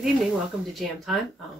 Good evening. Welcome to Jam Time. Um,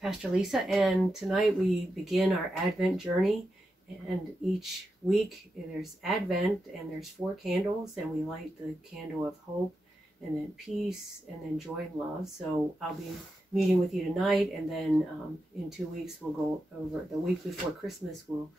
Pastor Lisa, and tonight we begin our Advent journey. And each week there's Advent, and there's four candles, and we light the candle of hope, and then peace, and then joy and love. So I'll be meeting with you tonight, and then um, in two weeks we'll go over the week before Christmas. We'll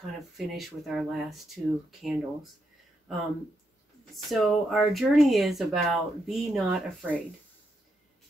kind of finish with our last two candles. Um, so our journey is about be not afraid.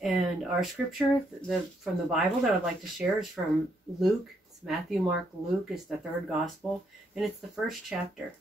And our scripture the, from the Bible that I'd like to share is from Luke. It's Matthew, Mark, Luke. It's the third gospel, and it's the first chapter.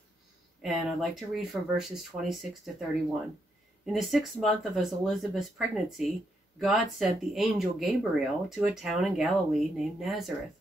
And I'd like to read from verses 26 to 31. In the sixth month of Elizabeth's pregnancy, God sent the angel Gabriel to a town in Galilee named Nazareth.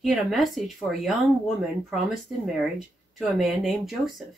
He had a message for a young woman promised in marriage to a man named Joseph,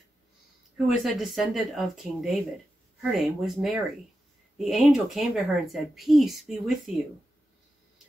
who was a descendant of King David. Her name was Mary. The angel came to her and said, Peace be with you.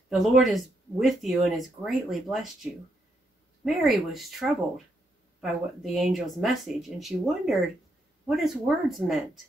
The Lord is with you and has greatly blessed you. Mary was troubled by what the angel's message, and she wondered what his words meant.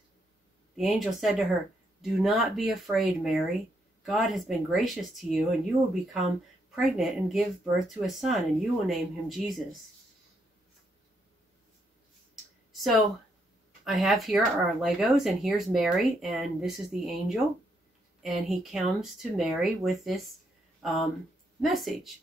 The angel said to her, Do not be afraid, Mary. God has been gracious to you, and you will become pregnant and give birth to a son, and you will name him Jesus. So I have here our Legos, and here's Mary, and this is the angel. And he comes to Mary with this um, message.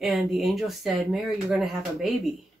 And the angel said, Mary, you're going to have a baby.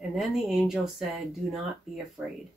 And then the angel said, Do not be afraid.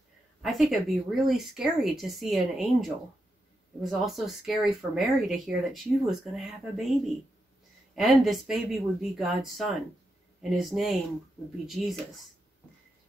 I think it'd be really scary to see an angel. It was also scary for Mary to hear that she was going to have a baby. And this baby would be God's son, and his name would be Jesus.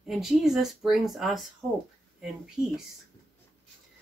And Jesus brings us hope and peace.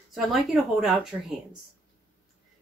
So I'd like you to hold out your hands.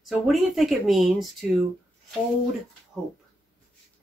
So, what do you think it means to hold hope?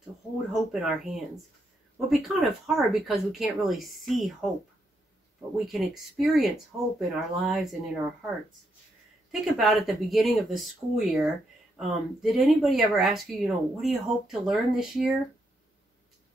To hold hope in our hands? Well, it'd be kind of hard because we can't really see hope, but we can experience hope in our lives and in our hearts. Think about at the beginning of the school year. Um, did anybody ever ask you, you know, what do you hope to learn this year?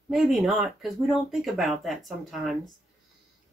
Maybe not, because we don't think about that sometimes.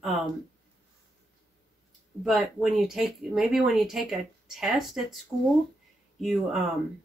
Um, but when you take, maybe when you take a test at school, you, um,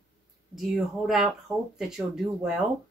do you hold out hope that you'll do well?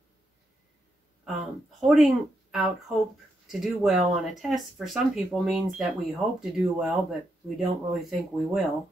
Um, holding out hope to do well on a test for some people means that we hope to do well, but we don't really think we will.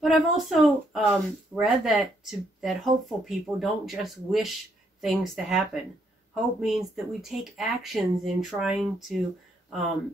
But I've also um, read that to, that hopeful people don't just wish things to happen. Hope means that we take actions in trying to um,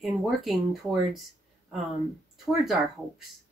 in working towards um, towards our hopes.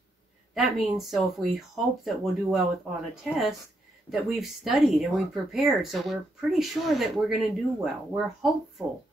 That means so if we hope that we'll do well with, on a test, that we've studied and we've prepared, so we're pretty sure that we're going to do well. We're hopeful.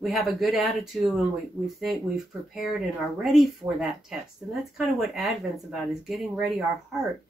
We have a good attitude and we, we think we've prepared and are ready for that test. And that's kind of what Advent's about, is getting ready our heart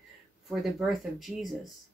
for the birth of Jesus.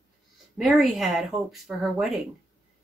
Mary had hopes for her wedding.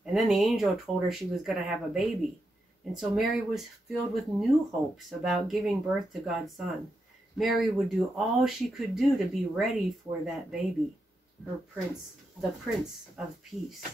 And then the angel told her she was going to have a baby. And so Mary was filled with new hopes about giving birth to God's Son. Mary would do all she could do to be ready for that baby, her prince, the Prince of Peace.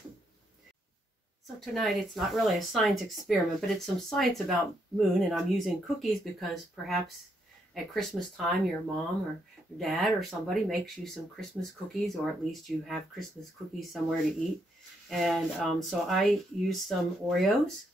So tonight it's not really a science experiment, but it's some science about moon, and I'm using cookies because perhaps at Christmas time your mom or dad or somebody makes you some Christmas cookies, or at least you have Christmas cookies somewhere to eat. And um, so I use some Oreos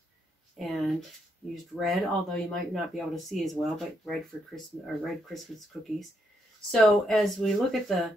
and used red, although you might not be able to see as well, but red for Christmas or red Christmas cookies. So as we look at the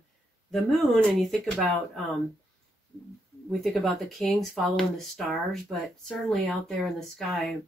the moon and you think about um, we think about the kings following the stars, but certainly out there in the sky,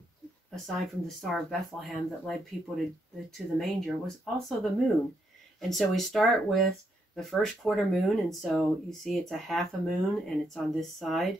aside from the star of Bethlehem that led people to to the manger, was also the moon. And so we start with the first quarter moon, and so you see it's a half a moon, and it's on this side.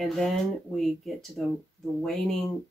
And then we get to the, the waning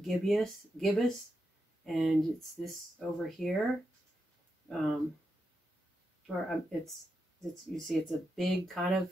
gibbous, gibbous, and it's this over here. Um, or um, it's, it's, you see it's a big kind of,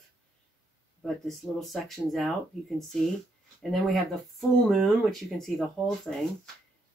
but this little section's out, you can see. And then we have the full moon, which you can see the whole thing.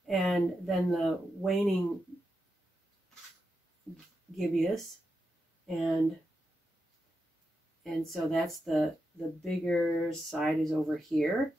And then the waning gibbous. And, and so that's the, the bigger side is over here.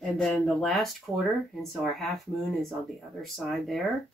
And then the last quarter, and so our half moon is on the other side there.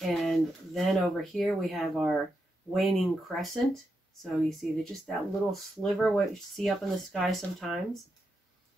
And then over here we have our waning crescent. So you see that just that little sliver what you see up in the sky sometimes.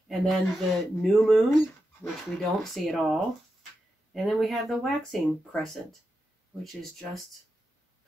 And then the new moon, which we don't see at all. And then we have the waxing crescent, which is just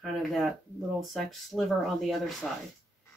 kind of that little sex sliver on the other side.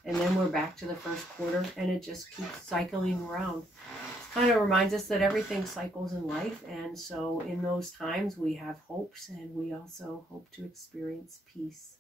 And then we're back to the first quarter and it just keeps cycling around. It kind of reminds us that everything cycles in life. And so in those times we have hopes and we also hope to experience peace.